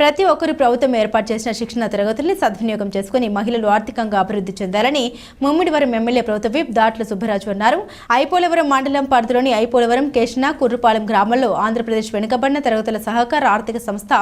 ప్రతి ఒక్కరు ప్రభుత్వం ఏర్పాటు చేసిన శిక్షణ తరగతుల్ని సద్వినియోగం చేసుకుని మహిళలు ఆర్థికంగా అభివృద్ధి చెందాలని ముమ్మిడివరం ఎమ్మెల్యే ప్రభుత్వ విప్ దాట్ల సుబ్బరాజు అన్నారు. ఐపోలవరం మండలం పరిధిలోని ఐపోలవరం కేశన కుర్రుపాలెం గ్రామంలో ఆంధ్రప్రదేశ్ వెనుకబడిన తరగతుల సహకార ఆర్థిక సంస్థ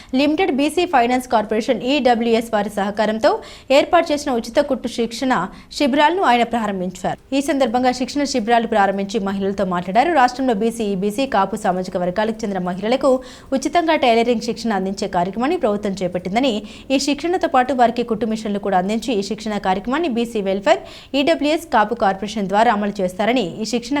limited BC finance corporation EWS వారి సహకారంతో ఏర్పాటు చేసిన ఉచిత కుట్టు శిక్షణ శిబిరాలను ఆయన ప్రారంభించారు. ఈ సందర్భంగా శిక్షణ శిబిరాలు ప్రారంభించి మహిళలతో మాట్లాడారు. రాష్ట్రంలో బీసీ ఈబీసీ కాపు సామాజిక వర్గాలకు చెందిన మహిళలకు ఉచితంగా టైలరింగ్ శిక్షణ అందించే కార్యక్రమం కార్యక్రమాన్ని ప్రభుత్వం చేపట్టిందని ఈ శిక్షణతో పాటు వారికి కుట్టు మిషన్లు కూడా అందించి ఈ శిక్షణ కార్యక్రమాన్ని BC welfare EWS Kapu corporation ద్వారా అమలు చేస్తారని ఈ శిక్షణ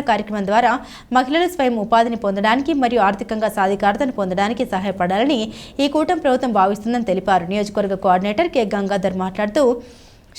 కార్యక్రమం ద్వారా మహిళలు స్వయం ఉపాధిని పొందడానికి మరియు ఆర్థికంగా సాధికారతను పొందడానికి సహాయపడాలని ఈ కూటమి ప్రభుత్వం భావిస్తుందని తెలిపారు. నియోజకవర్గ కోఆర్డినేటర్ కె. గంగాధర్ మాట్లాడుతూ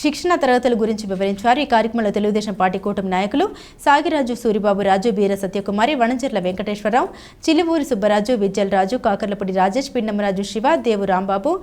శిక్షణ తరగతుల గురించి వివరించారు. ఈ కార్యక్రమంలో తెలుగుదేశం పార్టీ కూటమి నాయకులు సాగిరాజు సూరిబాబు రాజు బీర సత్యకుమారి వణంచెర్ల వెంకటేశ్వరరావు చిలువూరి సుబ్బరాజు విజ్జల్ రాజు కాకర్లపూడి రాజేష్ పిండమరాజు శివ దేవు రాంబాబు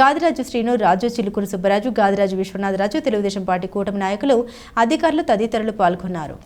గాదిరాజు శ్రీను రాజు చిలుకూరు సుబ్బరాజు గాదిరాజు విశ్వనాథరాజు తెలుగుదేశం పార్టీ కూటమి నాయకులు అధికారులు తదితరులు పాల్గొన్నారు.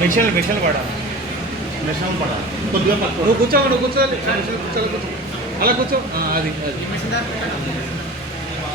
మిషన్ మిషన్ పడాలి మిషన్ పడాలి కొద్దిగా నువ్వు కూర్చో నువ్వు కూర్చోవాలి కూర్చో కూర్చో. అలా కూర్చో. అది అది.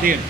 తీయండి.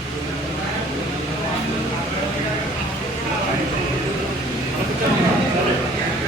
ఈ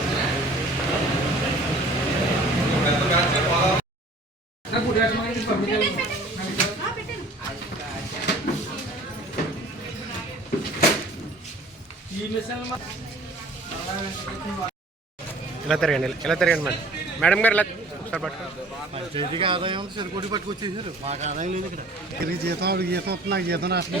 ఇలా తిరగండి ఇలా తిరగండి మేడం మేడం గారు ఇలా ఒకసారి పట్టుకోండి చేతికి ఆదాయం ఉంది చెరుకోటి పట్టుకొచ్చేసారు మాకు ఆదాయం లేదు ఇక్కడ తిరిగి జీతం ఆవిడ జీతం వస్తుంది నాకు జీతం రాస్తుంది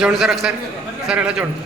చూడండి సార్ ఒకసారి సార్ ఇలా చూడండి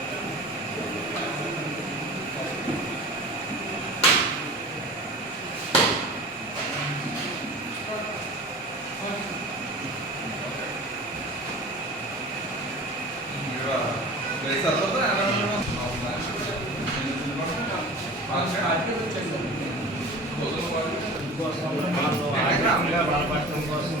ఆర్థికంగా బలపడటం కోసం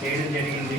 చేయడం జరిగింది.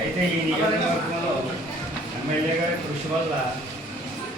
అయితే ఈ నియోజకవర్గంలో ఎమ్మెల్యే గారి కృషి వల్ల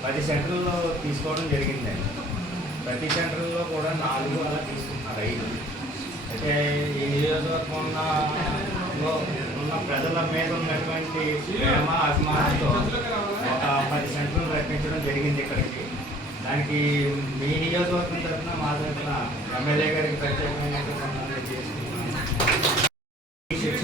పది సెంటర్లో తీసుకోవడం జరిగిందండి. ప్రతి సెంటర్లో కూడా నాలుగు అలా తీసుకుంటున్నారు ఐదు. అయితే ఈ నియోజకవర్గం ఉన్న ప్రజల మీద ఉన్నటువంటి ప్రేమ అభిమానంతో ఒక పది సెంటర్లు రప్పించడం జరిగింది ఇక్కడికి. దానికి మీ నియోజకవర్గం తరఫున మా తరఫున ఎమ్మెల్యే గారికి ప్రత్యేకమైన చేసుకుంటున్నాం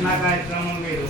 శిక్షణా కార్యక్రమం మీరు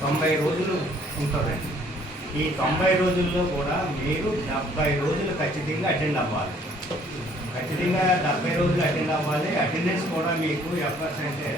తొంభై రోజులు ఉంటుందండి. ఈ తొంభై రోజుల్లో కూడా మీరు డెబ్బై రోజులు ఖచ్చితంగా అటెండ్ అవ్వాలి. ఖచ్చితంగా డెబ్బై రోజులు అటెండ్ అవ్వాలి. అటెండెన్స్ కూడా మీకు ఎఫ్ఎస్ అంటే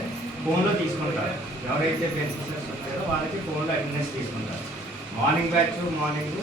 ఫోన్లో తీసుకుంటారు. ఎవరైతే బెనిఫిషియర్స్ వచ్చారో వాళ్ళకి ఫోన్లో అటెండెన్స్ తీసుకుంటారు. మార్నింగ్ బ్యాచ్ మార్నింగ్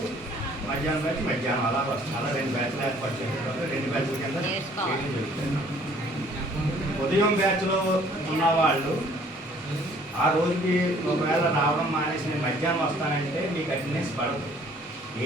మధ్యాహ్నం బ్యాచ్ మధ్యాహ్నం అలా అలా రెండు బ్యాచ్లు ఏర్పాటు చేస్తారు రెండు బ్యాచ్ల కింద ఉదయం బ్యాచ్లో ఉన్న వాళ్ళు ఆ రోజుకి ఒకవేళ రావడం మానేసి నేను మధ్యాహ్నం వస్తానంటే మీకు అటెండెన్స్ పడదు.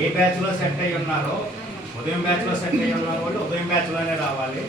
ఏ బ్యాచ్లో సెట్ అయ్యి ఉన్నారో ఉదయం బ్యాచ్లో సెట్ అయ్యి ఉన్న వాళ్ళు ఉదయం బ్యాచ్లోనే రావాలి.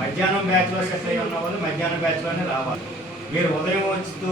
మధ్యాహ్నం బ్యాచ్లో సెట్ అయ్యి ఉన్న వాళ్ళు మధ్యాహ్నం బ్యాచ్లోనే రావాలి. మీరు ఉదయం వస్తూ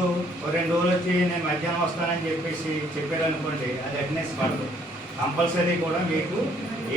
రెండు రోజులు వచ్చి నేను మధ్యాహ్నం వస్తానని చెప్పేసి చెప్పారనుకోండి అది అటెండెన్స్ పడదు. కంపల్సరీ కూడా మీకు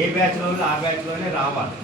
ఏ బ్యాచ్లో ఆ బ్యాచ్లోనే రావాలి.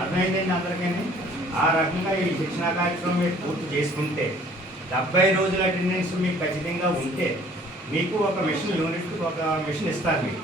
అర్థమైందండి అందరికీ? ఆ రకంగా ఈ శిక్షణా కార్యక్రమం మీరు పూర్తి చేసుకుంటే డెబ్బై రోజుల అటెండెన్స్ మీకు ఖచ్చితంగా ఉంటే మీకు ఒక మిషన్ యూనిట్ ఒక మిషన్ ఇస్తారు మీకు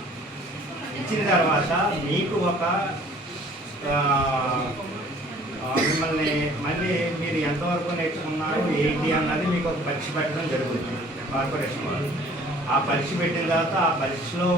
ఇచ్చిన తర్వాత మీకు ఒక మిమ్మల్ని మళ్ళీ మీరు ఎంతవరకు నేర్చుకున్నారు ఏంటి అన్నది మీకు ఒక పరీక్ష పెట్టడం జరుగుతుంది కార్పొరేషన్ వాళ్ళు. ఆ పరీక్ష పెట్టిన తర్వాత ఆ పరీక్షలో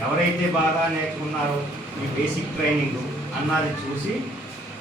ఎవరైతే బాగా నేర్చుకున్నారో ఈ బేసిక్ ట్రైనింగ్ అన్నది చూసి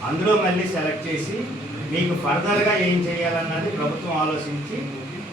అందులో మళ్ళీ సెలెక్ట్ చేసి మీకు ఫర్దర్గా ఏం చేయాలన్నది ప్రభుత్వం ఆలోచించి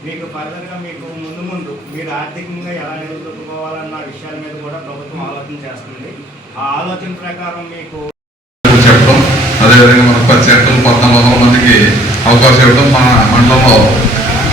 మీకు ఫర్దర్గా మీకు ముందు ముందు మీరు ఆర్థికంగా ఎలా నిలదొక్కుకోవాలన్న విషయాల మీద కూడా ప్రభుత్వం ఆలోచన చేస్తుంది. ఆ ఆలోచన ప్రకారం మీకు చెప్పడం అదేవిధంగా మనకు పది సెంటర్లు పద్నాలుగు వందల మందికి అవకాశం ఇవ్వడం మన మండలంలో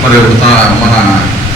మరి మన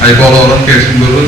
ఐపోలవరం కేసింగూరు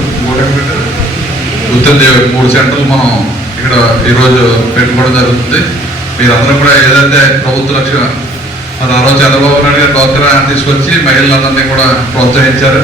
గుర్తుంది మూడు సెంటర్లు మనం ఇక్కడ ఈరోజు పెట్టుకోవడం జరుగుతుంది. మీరందరూ కూడా ఏదైతే ప్రభుత్వ లక్ష్యం మరి ఆ రోజు చంద్రబాబు నాయుడు గారు డ్వాక్రా తీసుకొచ్చి మహిళలందరినీ కూడా ప్రోత్సహించారు.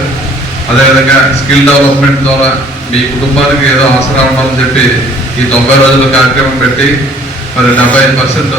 అదేవిధంగా స్కిల్ డెవలప్మెంట్ ద్వారా మీ కుటుంబానికి ఏదో ఆసరా ఉండాలని చెప్పి ఈ తొంభై రోజుల కార్యక్రమం పెట్టి మరి డెబ్బై ఐదు పర్సెంట్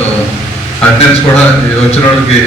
అటెండెన్స్ కూడా వచ్చిన వాళ్ళకి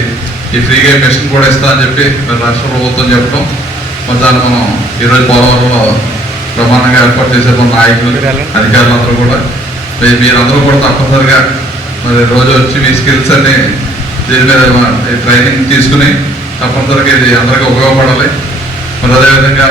ఈ ఫ్రీగా మెషిన్ కూడా ఇస్తా అని చెప్పి మరి రాష్ట్ర ప్రభుత్వం చెప్పడం. మరి దాన్ని మనం ఈరోజు పోలవరంలో ప్రమాణంగా ఏర్పాటు చేసే మన నాయకులు అధికారులందరూ కూడా. మీరందరూ కూడా తప్పనిసరిగా మరి రోజు వచ్చి మీ స్కిల్స్ అన్ని దీని మీద ట్రైనింగ్ తీసుకుని తప్పనిసరిగా ఇది అందరికీ ఉపయోగపడాలి. మరి అదేవిధంగా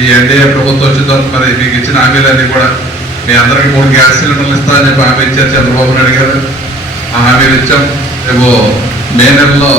ఈ ఎన్డీఏ ప్రభుత్వం వచ్చిన మరి మీకు ఇచ్చిన హామీలన్నీ కూడా మీ అందరికీ మూడు గ్యాస్ సిలిండర్లు ఇస్తారని చెప్పి హామీ ఇచ్చారు చంద్రబాబు నాయుడు గారు. ఆ హామీలు ఇచ్చాం. రేపు మే నెలలో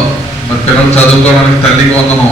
మరి పిల్లలు చదువుకోవడానికి తల్లికి వందనం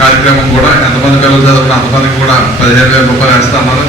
కార్యక్రమం కూడా ఎంతమంది పిల్లలు చదువుకున్న అంతమందికి కూడా పదిహేను వేల రూపాయలు వేస్తా ఉన్నారు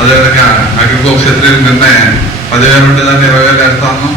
అదేవిధంగా అగ్రికో క్షత్రియులకు నిన్నే పదివేలు ఉండేదాన్ని ఇరవై వేలు వేస్తా ఉన్నాం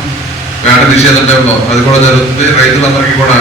వేట నిషేధం టైంలో అది కూడా జరుగుతుంది. రైతులందరికీ కూడా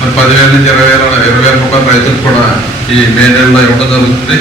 మరి పదివేల నుంచి ఇరవై వేల ఇరవై వేల రూపాయలు రైతులకు కూడా ఈ మే నెలలో ఇవ్వడం జరుగుతుంది.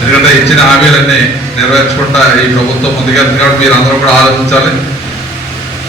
ఎందుకంటే ఇచ్చిన హామీలన్నీ నెరవేర్చకుండా ఈ ప్రభుత్వం ముందుకెళ్తుంది కాబట్టి మీరు అందరూ కూడా ఆలోచించాలి.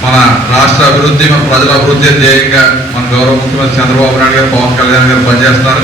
మన రాష్ట్ర అభివృద్ధి మన ప్రజల అభివృద్ధి ధ్యేయంగా మన గౌరవ ముఖ్యమంత్రి చంద్రబాబు నాయుడు గారు పవన్ కళ్యాణ్ గారు పనిచేస్తున్నారు.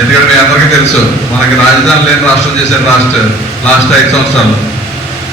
ఎందుకంటే మీ అందరికీ తెలుసు మనకి రాజధాని లేని రాష్ట్రం చేశారు రాష్ట్ర లాస్ట్ ఐదు సంవత్సరాలు.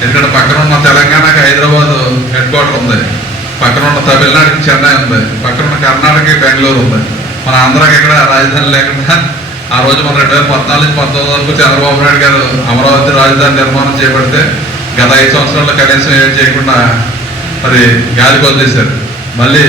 ఎందుకంటే పక్కన ఉన్న తెలంగాణ పక్కన ఉన్న తమిళనాడుకి చెన్నై ఉంది. పక్కన ఉన్న కర్ణాటకకి బెంగళూరు ఉంది. మన ఆంధ్రాకి ఇక్కడ రాజధాని లేకుండా ఆ రోజు మన రెండు వేల పద్నాలుగు పంతొమ్మిది వరకు చంద్రబాబు నాయుడు గారు అమరావతి రాజధాని నిర్మాణం చేపడితే గత ఐదు సంవత్సరాల్లో కనీసం ఏం చేయకుండా మరి గాలి వదిలేశారు మళ్ళీ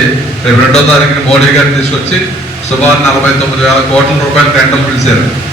రేపు రెండో తారీఖున మోడీ గారిని తీసుకొచ్చి సుమారు నలభై తొమ్మిది వేల కోట్ల రూపాయల టెండర్లు పిలిచారు.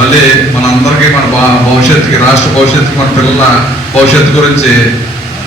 మళ్ళీ మనందరికీ మన భా- భవిష్యత్తుకి రాష్ట్ర భవిష్యత్తుకి మన పిల్లల భవిష్యత్తు గురించి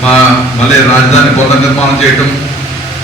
మా మళ్ళీ రాజధాని పునర్నిర్మాణం చేయటం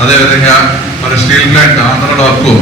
అదేవిధంగా మరి స్టీల్ ప్లాంట్ ఆంధ్రలో హక్కు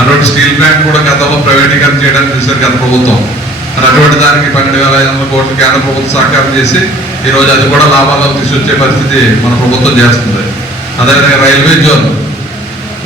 అటువంటి స్టీల్ ప్లాంట్ కూడా గతంలో ప్రైవేటీకరణ చేయడానికి చూశారు గత ప్రభుత్వం. మరి అటువంటి దానికి పన్నెండు వేల ఐదు వందల కోట్లు కేంద్ర ప్రభుత్వం సహకారం చేసి ఈరోజు అది కూడా లాభాలకు తీసుకొచ్చే పరిస్థితి మన ప్రభుత్వం చేస్తుంది. అదేవిధంగా railway zone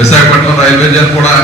Visakhapatnam railway zone కూడా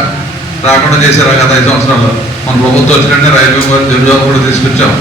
రాకుండా చేశారు గత ఐదు సంవత్సరాల్లో. మన ప్రభుత్వం వచ్చినట్టే రైల్వే జోన్ కూడా తీసుకొచ్చాం.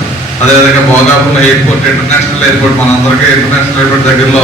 అదేవిధంగా భోగాపురం ఎయిర్పోర్ట్ ఇంటర్నేషనల్ ఎయిర్పోర్ట్ మనందరికీ ఇంటర్నేషనల్ ఎయిర్పోర్ట్ దగ్గరలో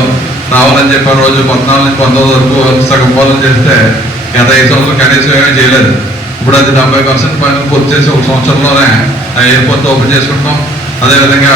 రావాలని చెప్పి ఆ రోజు పద్నాలుగు నుంచి పంతొమ్మిది వరకు సగం పోలం చేస్తే గత ఐదు సంవత్సరాలు కనీసం ఏమీ చేయలేదు. ఇప్పుడు అది డెబ్బై పర్సెంట్ పనులు పూర్తి చేసి ఒక సంవత్సరంలోనే ఆ ఎయిర్పోర్ట్ ఓపెన్ చేసుకుంటాం అదేవిధంగా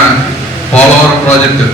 పోలవరం ప్రాజెక్టు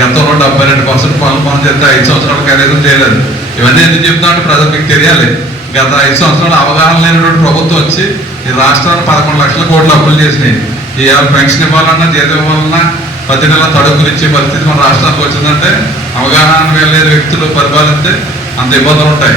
గతంలో డెబ్బై రెండు పర్సెంట్ పనులు మనం చేస్తే ఐదు సంవత్సరాలు కనీసం చేయలేదు. ఇవన్నీ ఎందుకు చెప్తామంటే ప్రజలు మీకు తెలియాలి. గత ఐదు సంవత్సరాలు అవగాహన లేనటువంటి ప్రభుత్వం వచ్చి ఈ రాష్ట్రాన్ని పదకొండు లక్షల కోట్లు అప్పులు చేసినాయి. పెన్షన్ ఇవ్వాలన్నా జీతం ఇవ్వాలన్నా ప్రతి నెల తడుపులు ఇచ్చే పరిస్థితి మన రాష్ట్రానికి వచ్చిందంటే అవగాహన వెళ్ళే వ్యక్తులు పరిపాలిస్తే అంత ఇబ్బందులు ఉంటాయి.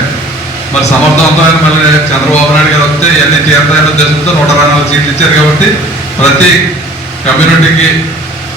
మరి సమర్థవంతమైన మళ్ళీ చంద్రబాబు నాయుడు గారు వస్తే ఇవన్నీ తీర్థాయన ఉద్దేశంతో నూట అరవై నాలుగు సీట్లు ఇచ్చారు కాబట్టి ప్రతి కమ్యూనిటీకి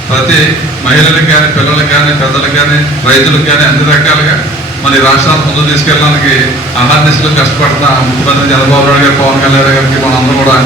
ప్రతి మహిళలకు కానీ పిల్లలకు కానీ పెద్దలకు కానీ రైతులకు కానీ అన్ని రకాలుగా మన రాష్ట్రాలకు రాష్ట్రాన్ని తీసుకెళ్ళడానికి అహర్నిశలు కష్టపడుతున్న ముఖ్యమంత్రి చంద్రబాబు నాయుడు గారు పవన్ కళ్యాణ్ గారికి మనందరం కూడా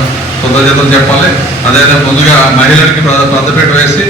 కృతజ్ఞతలు చెప్పాలి. అదే ముందుగా మహిళలకి ప్ర- పెద్దపీట వేసి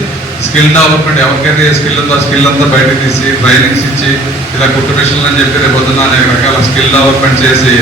స్కిల్ డెవలప్మెంట్ ఎవరికైతే ఏ స్కిల్ ఉందో స్కిల్ అంతా బయటకు తీసి ట్రైనింగ్స్ ఇచ్చి ఇలా కుట్టు మిషన్లు అని చెప్పి రేపొద్దున అనేక రకాల స్కిల్ డెవలప్మెంట్ చేసి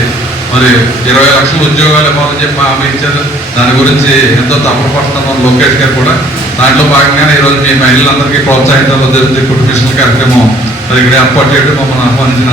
మరి ఇరవై లక్షల ఉద్యోగాలు ఇవ్వాలని చెప్పి హామీ ఇచ్చారు. దాని గురించి ఎంతో తప్పపడుతున్నాం మన లోకేష్ గారు కూడా. దాంట్లో భాగంగానే ఈరోజు మీ మహిళలందరికీ ప్రోత్సహించాలని జరుగుతుంది కుటుంబ మిషన్ కార్యక్రమం మరి ఇక్కడ ఏర్పాటు చేయడం మమ్మల్ని ఆహ్వానించిన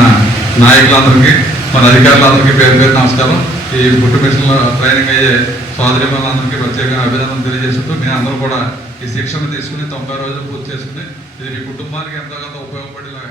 నాయకులందరికీ మన అధికారులందరికీ పేరు పేరు నమస్కారం. ఈ కుట్టు మిషన్లో ట్రైనింగ్ అయ్యే సోదరి వాళ్ళందరికీ ప్రత్యేకంగా అభినందనలు తెలియజేస్తుంటూ మీ అందరూ కూడా ఈ శిక్షణ తీసుకుని తొంభై రోజులు పూర్తి చేసుకుని ఇది మీ కుటుంబానికి ఎంతోగానో ఉపయోగపడేలా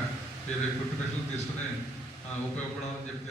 మీరు ఈ కుట్టు మిషన్లు తీసుకుని ఉపయోగపడాలని చెప్పి